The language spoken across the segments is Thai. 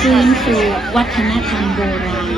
ฟื้นฟูวัฒนธรรมโบราณ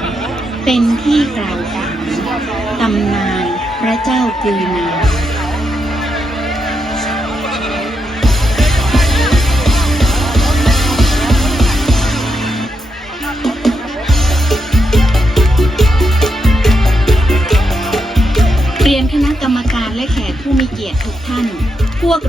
เป็นที่กล่าวขานตำนานพระเจ้ากือนา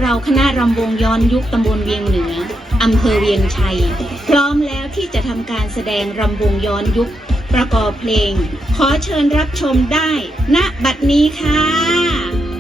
เราคณะรำวงย้อนยุคตำบลเวียงเหนืออำเภอเวียงชัย พร้อมแล้วที่จะทำการแสดงรำวงย้อนยุค ประกอบเพลง ขอเชิญรับชมได้ณบัดนี้ค่ะ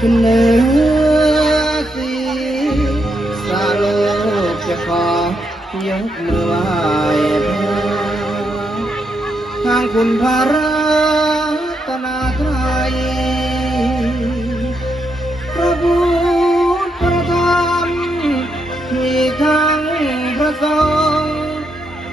ขึ้นเหนือสีสาโลกจะขอยกมือไหว้พระทางคุณพระรัตนาไตรยพระพุทธพระธรรมที่ทั้งพระสงฆ์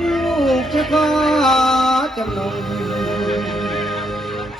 ลูกจะขอจำนง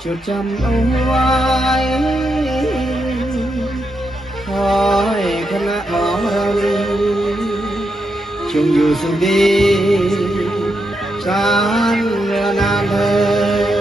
จดจำเอาไว้ ขอยคณะหมอรำจงอยู่สุขดีสานเรือนานเธอ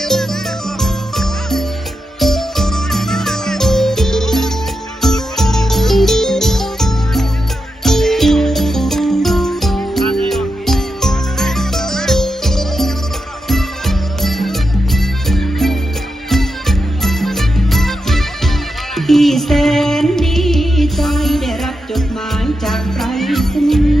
ายจากใครสนี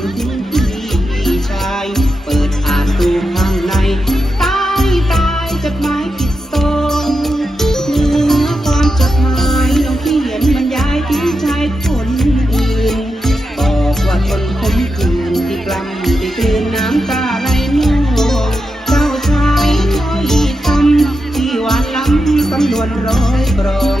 ร้อยกรอง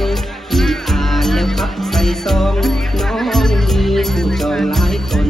ที่อ่านแล้วพับใส่ซอง น้องมีผู้จองหลายคน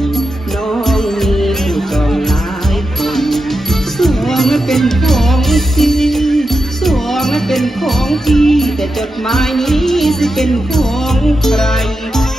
น้องมีผู้จองหลายคนสวงเป็นของจริงสวงเป็นของที่แต่จดหมายนี้สิเป็นของใคร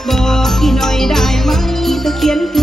บอกพี่หน่อยได้ไหมถ้าเขียนถึง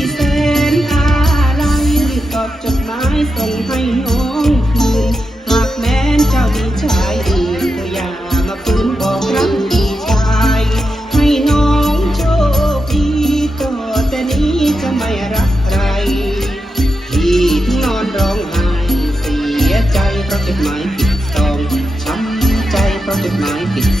ำใจ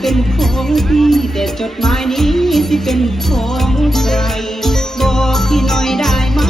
เป็นของพี่ แต่จดหมายนี้สิเป็นของใคร บอกพี่หน่อยได้ไหม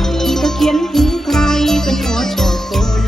ถ้าเขียนถึงใครเป็นหัวชอบคน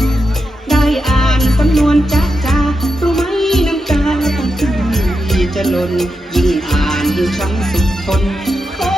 ได้อ่านสำนวนจ้าจ้ารู้ไหมน้ำตาของพี่จะหล่นยิ่งอ่านยิ่งช้ำสุดทนขอ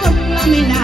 คนละไม่นาน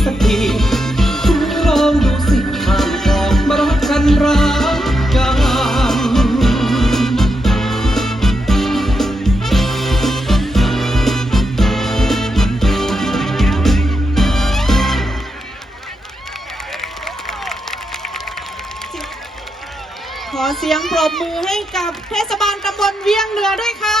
ขอเสียงปรบมือให้กับเทศบาลตำบลเวียงเหนือด้วยค่ะ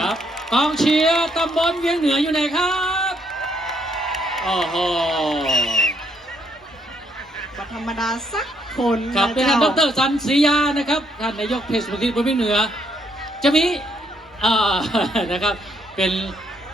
ครับกองเชียร์ตำบลเวียงเหนืออยู่ไหนครับโอ้โหธรรมดาสักคนครับเป็นท่านดรสันศรียานะครับท่านนายกเทศมนตรีบนเวียงเหนือ จะมีอ่านะครับเป็น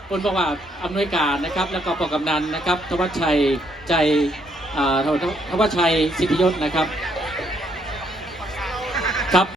คนบอกว่าอำนวยการนะครับ แล้วก็ปกำนันนะครับ ทวัชชัยใจทวัชชัยสิทธิยศนะครับ